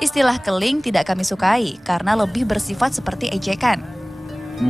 Istilah keling tidak kami sukai karena lebih bersifat seperti ejekan.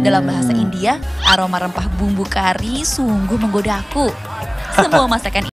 Dalam bahasa India, aroma rempah bumbu kari sungguh menggodaku. Semua masakan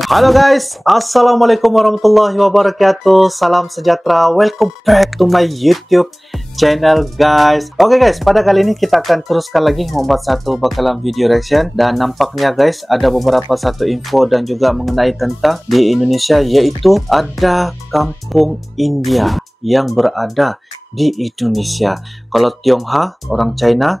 Halo guys, Assalamualaikum warahmatullahi wabarakatuh. Salam sejahtera, welcome back to my YouTube channel guys. Oke guys, pada kali ini kita akan teruskan lagi membuat satu bakalan video reaction. Dan nampaknya guys, ada beberapa satu info dan juga mengenai tentang di Indonesia Yaitu ada kampung India yang berada di Indonesia. Kalau Tionghoa, orang China,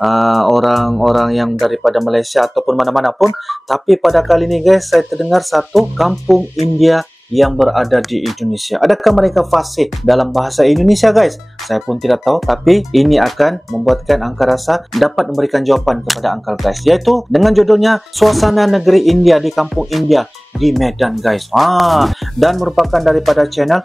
uh, orang-orang uh, yang daripada Malaysia ataupun mana-mana pun. Tapi pada kali ini guys, saya terdengar satu kampung India yang berada di Indonesia. Adakah mereka fasih dalam bahasa Indonesia guys? Saya pun tidak tahu tapi ini akan membuatkan Angka rasa dapat memberikan jawapan kepada Angka guys yaitu dengan judulnya Suasana Negeri India di Kampung India di Medan guys. Ah dan merupakan daripada channel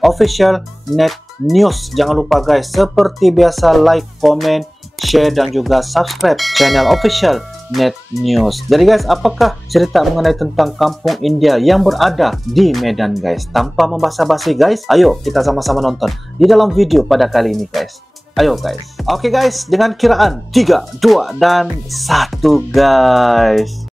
official net news. Jangan lupa guys seperti biasa like, comment, share dan juga subscribe channel official Net News. Jadi guys, apakah cerita mengenai tentang kampung India yang berada di Medan guys? Tanpa membasa-basi guys, ayo kita sama-sama nonton di dalam video pada kali ini guys. Ayo guys. Oke okay, guys, dengan kiraan 3, 2 dan 1 guys.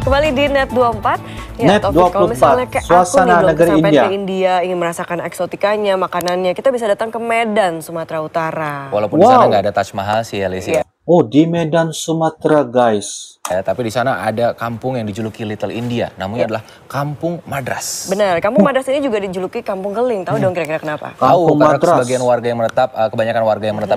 Kembali di Net 24. Ya, Net Taufik, 24, kalau misalnya kayak suasana aku nih, negeri India. ke India, ingin merasakan eksotikanya, makanannya, kita bisa datang ke Medan, Sumatera Utara. Walaupun wow. di sana nggak ada Taj Mahal sih, Alicia. Yeah. Oh, di Medan, Sumatera, guys. Ya, tapi di sana ada kampung yang dijuluki Little India. Namanya ya. adalah Kampung Madras. Benar, Kampung Madras ini juga dijuluki Kampung Keling. Tahu hmm. dong kira-kira kenapa? Tahu, karena Madras. sebagian warga yang menetap, uh, kebanyakan warga yang menetap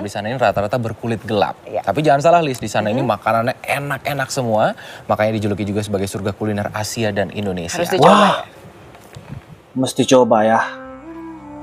hmm. di sana ini rata-rata berkulit gelap. Ya. Tapi jangan salah, Lis, di sana hmm. ini makanannya enak-enak semua. Makanya dijuluki juga sebagai surga kuliner Asia dan Indonesia. Harus dicoba Wah. ya? Mesti coba ya.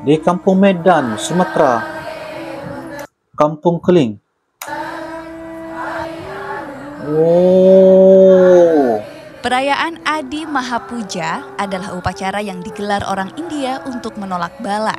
Di Kampung Medan, Sumatera. Kampung Keling Oh. Perayaan Adi Mahapuja adalah upacara yang digelar orang India untuk menolak bala.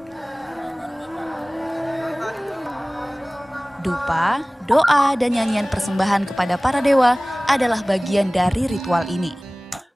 Dupa, doa, dan nyanyian persembahan kepada para dewa adalah bagian dari ritual ini.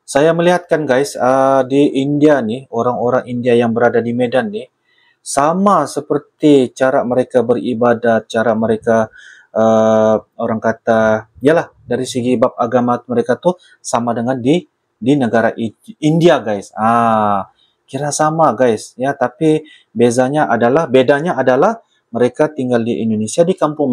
Saya melihatkan guys, uh, di India nih, orang-orang India yang berada di Medan nih, sama seperti cara mereka beribadat, cara mereka uh, orang kata, yalah dari segi bab agama mereka tuh sama dengan di di negara India guys. Ah, kira sama guys ya, tapi bezanya adalah bedanya adalah mereka tinggal di Indonesia di kampung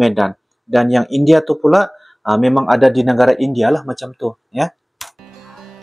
Medan dan yang India tuh pula ah, memang ada di negara India lah macam tuh ya.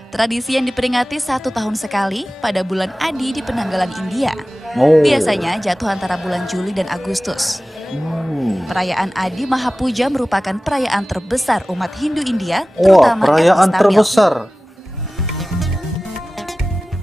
Tradisi yang diperingati satu tahun sekali pada bulan Adi di penanggalan India. Oh. Biasanya jatuh antara bulan Juli dan Agustus. Hmm. Perayaan Adi Mahapuja merupakan perayaan terbesar umat Hindu India, terutama perayaan terbesar.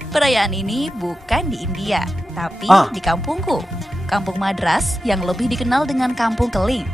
Perayaan ini bukan di India, tapi ah. di kampungku, Kampung Madras yang lebih dikenal dengan Kampung Keling.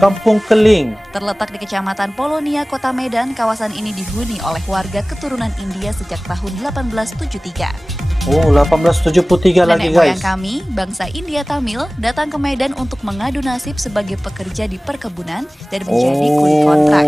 Kampung Keling. Terletak di Kecamatan Polonia, Kota Medan, kawasan ini dihuni oleh warga keturunan India sejak tahun 1873. Oh, 1873 lagi guys. moyang kami, bangsa India Tamil, datang ke Medan untuk mengadu nasib sebagai pekerja di perkebunan dan menjadi oh. kuli kontrak.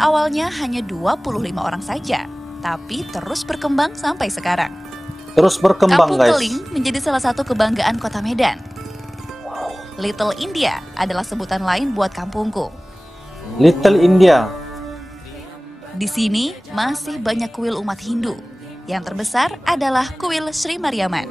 Awalnya hanya 25 orang saja, tapi terus berkembang sampai sekarang. Terus berkembang Kampung guys. Keling menjadi salah satu kebanggaan kota Medan. Little India adalah sebutan lain buat kampungku. Little India di sini masih banyak kuil umat Hindu. Yang terbesar adalah kuil Sri Mariaman.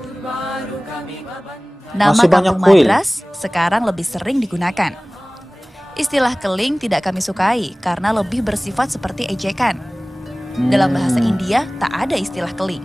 Nama masih Kampung Madras sekarang lebih sering digunakan. Istilah keling tidak kami sukai karena lebih bersifat seperti ejekan. Dalam bahasa hmm. India tak ada istilah keling.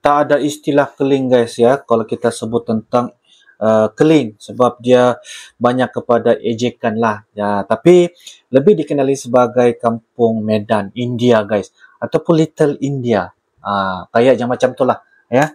Tak ada istilah keling guys ya kalau kita sebut tentang uh, keling sebab dia banyak kepada ejekan lah. Ya tapi lebih dikenali sebagai kampung Medan India guys ataupun Little India. Uh, kayak macam macam tu lah ya.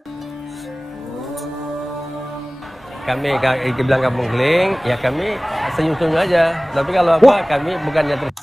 Kami bilang kampung keling ya kami senyum-senyum aja. Tapi kalau apa wah. kami bukannya terus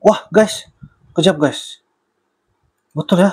wah guys kejap guys. Betul ya?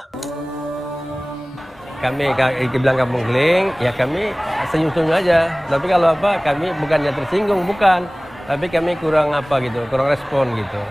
Kami bilang kampung keling ya kami senyum-senyum aja tapi kalau apa kami bukannya tersinggung bukan tapi kami kurang apa gitu, kurang respon gitu.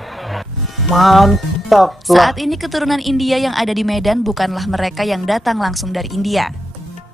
Mantap. Saat ini keturunan India yang ada di Medan bukanlah mereka yang datang langsung dari India.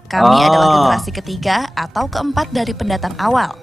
Kami ah. adalah generasi ketiga atau keempat dari pendatang awal.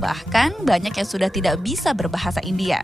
Bahkan banyak yang sudah tidak bisa berbahasa India.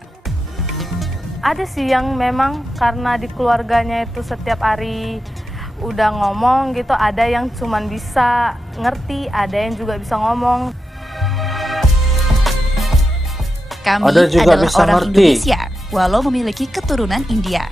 Ada sih yang memang karena di keluarganya itu setiap hari udah ngomong gitu, ada yang cuman bisa ngerti, ada yang juga bisa ngomong. Kami ada juga adalah bisa orang ngerti. Indonesia, walau memiliki keturunan India.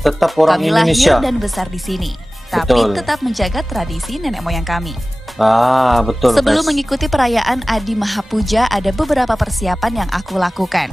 Tetap orang kami Indonesia. lahir dan besar di sini, tapi betul. tetap menjaga tradisi nenek moyang kami. Ah, betul. Sebelum guys. mengikuti perayaan Adi Mahapuja, ada beberapa persiapan yang aku lakukan.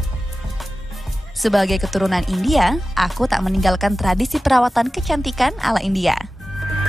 Sebagai keturunan India, aku tak meninggalkan tradisi perawatan kecantikan ala India.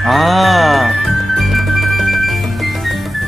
Ah.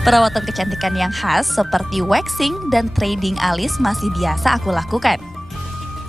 Perawatan kecantikan yang khas seperti waxing dan trading alis masih biasa aku lakukan.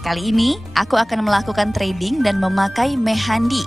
Kali ini, aku akan melakukan trading dan memakai mehandi.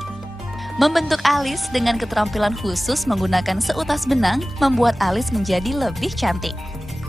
Membentuk alis dengan keterampilan khusus menggunakan seutas benang membuat alis menjadi lebih cantik.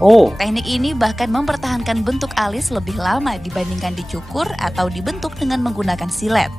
Oh. Teknik ini bahkan mempertahankan bentuk alis lebih lama dibandingkan dicukur atau dibentuk dengan menggunakan silet.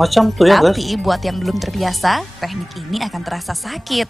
Macam tuh ya, Tapi buat yang belum terbiasa, teknik ini akan terasa sakit.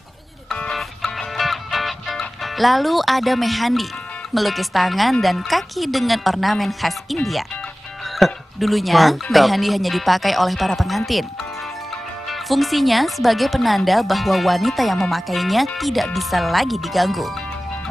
Lalu ada mehandi, melukis tangan dan kaki dengan ornamen khas India. Dulunya, mehandi hanya dipakai oleh para pengantin. Fungsinya sebagai penanda bahwa wanita yang memakainya tidak bisa lagi diganggu.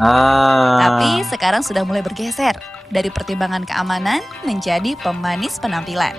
Ah. Tapi sekarang sudah mulai bergeser dari pertimbangan keamanan menjadi pemanis penampilan.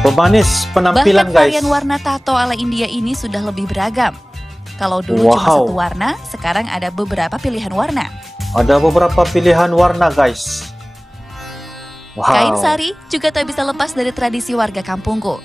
Pemanis penampilan Bahkan guys. varian warna tato ala India ini sudah lebih beragam kalau dulu wow. cuma satu warna, sekarang ada beberapa pilihan warna. Ada beberapa pilihan warna, guys. Wow. Kain sari juga tak bisa lepas dari tradisi warga kampungku.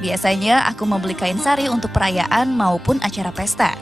Biasanya aku membeli kain sari untuk perayaan maupun acara pesta.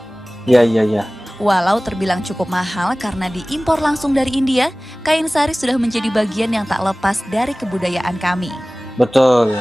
Iya, iya, iya. Walau terbilang cukup mahal karena diimpor langsung dari India, kain sari sudah menjadi bagian yang tak lepas dari kebudayaan kami. Betul.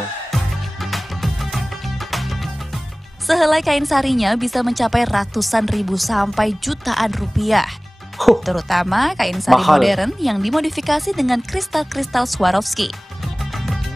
Sehelai kain sarinya bisa mencapai ratusan ribu sampai jutaan rupiah. Huh, Terutama kain sari mahal. modern yang dimodifikasi dengan kristal-kristal Swarovski.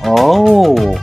Oh.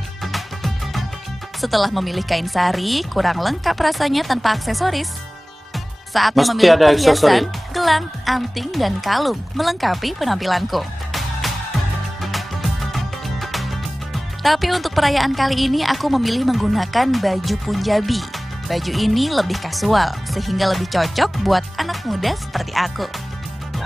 Setelah memilih kain sari, kurang lengkap rasanya tanpa aksesoris. Saatnya Mesti memilih perhiasan, gelang, anting, dan kalung melengkapi penampilanku. Tapi untuk perayaan kali ini aku memilih menggunakan baju Punjabi. Baju ini lebih kasual, sehingga lebih cocok buat anak muda seperti aku.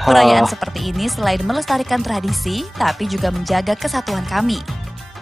Perayaan seperti ini selain melestarikan tradisi, tapi juga menjaga kesatuan kami.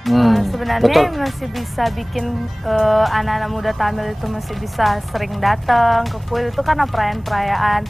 Hmm, Sebenarnya betul. masih bisa bikin uh, anak-anak muda Tamil itu masih bisa sering datang ke kuil itu karena perayaan-perayaan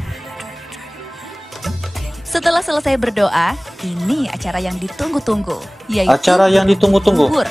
setelah selesai berdoa, ini acara yang ditunggu-tunggu, yaitu acara yang ditunggu-tunggu. Bubur.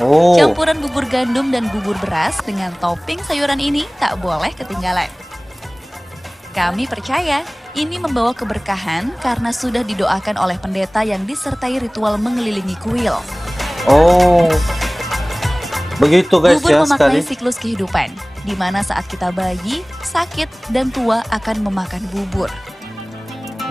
Oh. Campuran bubur gandum dan bubur beras dengan topping sayuran ini tak boleh ketinggalan. Kami percaya ini membawa keberkahan karena sudah didoakan oleh pendeta yang disertai ritual mengelilingi kuil. Oh, begitu guys bubur ya memaknai sekali. siklus kehidupan, di mana saat kita bayi, sakit, dan tua akan memakan bubur.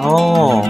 Oh.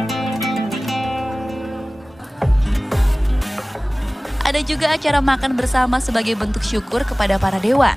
Ada juga acara makan bersama sebagai bentuk syukur kepada para dewa.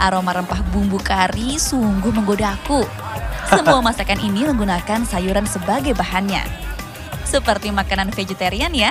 Aroma rempah bumbu kari sungguh menggodaku. Semua masakan ini menggunakan sayuran sebagai bahannya. Seperti makanan vegetarian ya.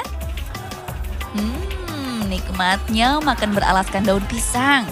Hmm, nikmatnya makan beralaskan daun pisang.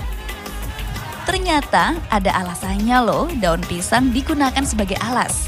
Ternyata ada alasannya loh daun pisang digunakan sebagai alas.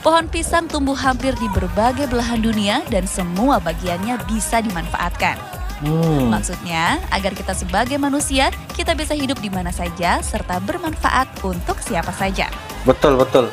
Pohon pisang tumbuh hampir di berbagai belahan dunia dan semua bagiannya bisa dimanfaatkan. Hmm. Maksudnya, agar kita sebagai manusia, kita bisa hidup di mana saja serta bermanfaat untuk siapa saja. Betul, betul.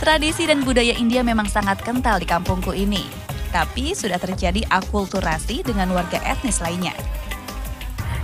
Tradisi dan budaya India memang sangat kental di kampungku ini. Tapi sudah terjadi akulturasi dengan warga etnis lainnya.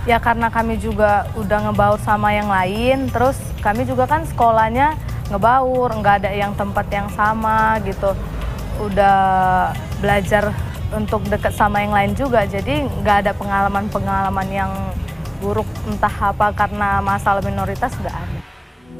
Ya karena kami juga udah ngebaur sama yang lain, terus kami juga kan sekolahnya ngebaur, nggak ada yang tempat yang sama gitu. Udah belajar untuk deket sama yang lain juga, jadi nggak ada pengalaman-pengalaman yang buruk entah apa karena masalah minoritas nggak ada.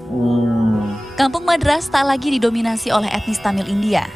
Hmm. Kampung Madras tak lagi didominasi oleh etnis Tamil India.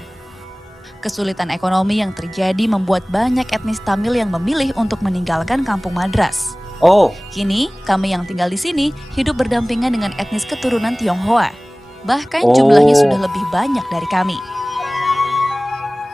Kesulitan ekonomi yang terjadi membuat banyak etnis Tamil yang memilih untuk meninggalkan Kampung Madras. Oh. Kini, kami yang tinggal di sini hidup berdampingan dengan etnis keturunan Tionghoa. Bahkan oh. jumlahnya sudah lebih banyak dari kami.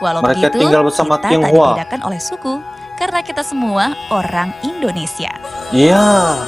Walau Mereka begitu, tinggal bersama kita Tionghoa. tak dibedakan oleh suku, karena kita semua orang Indonesia. Iya,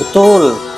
betul.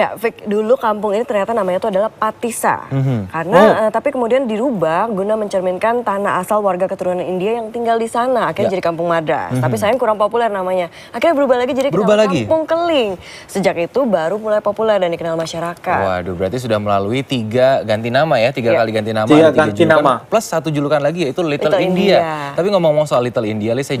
Ya, Vic, dulu kampung ini ternyata namanya itu adalah Patisa. Mm-hmm. Karena oh. uh, tapi kemudian dirubah guna mencerminkan tanah asal warga keturunan India yang tinggal di sana. Akhirnya ya. jadi Kampung Madras. Mm-hmm. Tapi sayang kurang populer namanya. Akhirnya berubah lagi jadi berubah lagi. Kampung Keling. Sejak itu baru mulai populer dan dikenal masyarakat. Waduh, berarti sudah melalui tiga ganti nama ya, tiga ya. kali ganti nama, tiga, tiga ganti julukan, nama. plus satu julukan lagi yaitu Little, Little India. India. Tapi ngomong-ngomong soal Little India, saya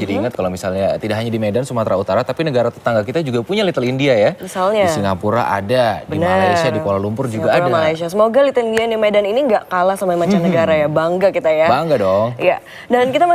jadi mm-hmm. ingat kalau misalnya tidak hanya di Medan, Sumatera Utara, tapi negara tetangga kita juga punya Little India ya. Misalnya. Di Singapura ada, Bener. di Malaysia Malaysia di Kuala Lumpur juga ada. Malaysia. Semoga Little India di Medan ini nggak kalah sama mancanegara hmm. ya. Bangga kita ya. Bangga dong. Iya. Dan kita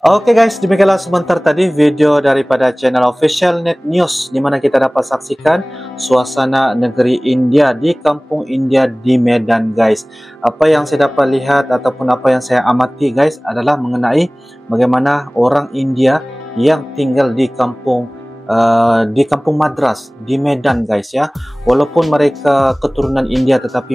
Oke okay guys, demikianlah sebentar tadi video daripada channel Official Net News di mana kita dapat saksikan suasana negeri India di kampung India di Medan guys. Apa yang saya dapat lihat ataupun apa yang saya amati guys adalah mengenai bagaimana orang India yang tinggal di kampung uh, di kampung Madras di Medan guys ya. Walaupun mereka keturunan India tetapi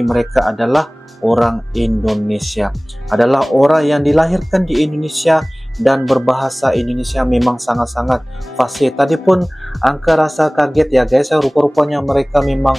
mereka adalah orang Indonesia. Adalah orang yang dilahirkan di Indonesia dan berbahasa Indonesia memang sangat-sangat fasih tadi pun angka rasa kaget ya guys ya rupa-rupanya mereka memang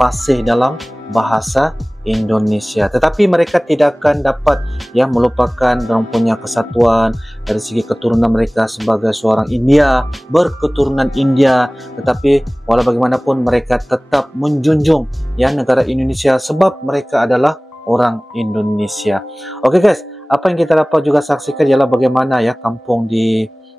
fasih dalam bahasa Indonesia. Tetapi mereka tidak akan dapat ya melupakan dan punya kesatuan dari segi keturunan mereka sebagai seorang India, berketurunan India. Tetapi walau bagaimanapun mereka tetap menjunjung ya negara Indonesia sebab mereka adalah orang Indonesia. Oke guys, apa yang kita dapat juga saksikan ialah bagaimana ya kampung di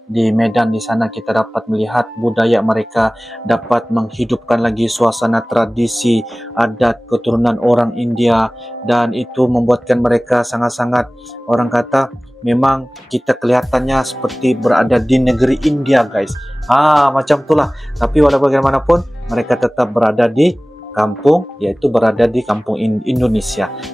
di Medan di sana kita dapat melihat budaya mereka dapat menghidupkan lagi suasana tradisi adat keturunan orang India dan itu membuatkan mereka sangat-sangat orang kata memang kita kelihatannya seperti berada di negeri India guys. Ah macam itulah. Tapi walau bagaimanapun mereka tetap berada di kampung yaitu berada di kampung Indonesia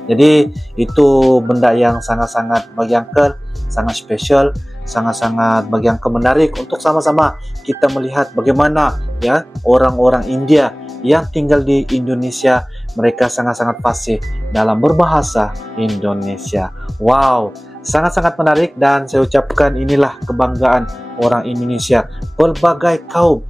jadi itu benda yang sangat-sangat bagi Uncle sangat spesial sangat-sangat bagi yang menarik untuk sama-sama kita melihat bagaimana ya orang-orang India yang tinggal di Indonesia mereka sangat-sangat fasih dalam berbahasa Indonesia. Wow, sangat-sangat menarik dan saya ucapkan inilah kebanggaan orang Indonesia, berbagai kaum,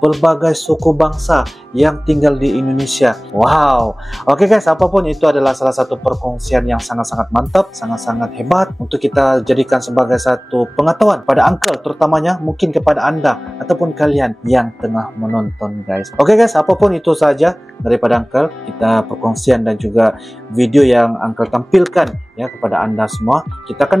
berbagai suku bangsa yang tinggal di Indonesia. Wow. Oke okay guys, apapun itu adalah salah satu perkongsian yang sangat-sangat mantap, sangat-sangat hebat untuk kita jadikan sebagai satu pengetahuan pada uncle terutamanya mungkin kepada Anda ataupun kalian yang tengah menonton guys. Oke okay guys, apapun itu saja daripada uncle kita perkongsian dan juga video yang uncle tampilkan ya kepada Anda semua. Kita akan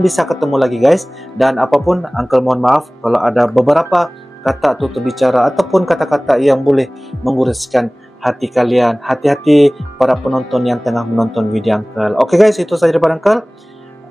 bisa ketemu lagi guys dan apa pun uncle mohon maaf kalau ada beberapa kata tutur bicara ataupun kata-kata yang boleh menguruskan hati kalian. Hati-hati para penonton yang tengah menonton video Uncle. Oke guys, itu saja daripada Uncle.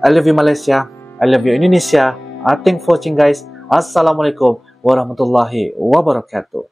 I love you Malaysia. I love you Indonesia. I thank for watching guys. Assalamualaikum warahmatullahi wabarakatuh.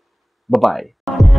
Bye-bye.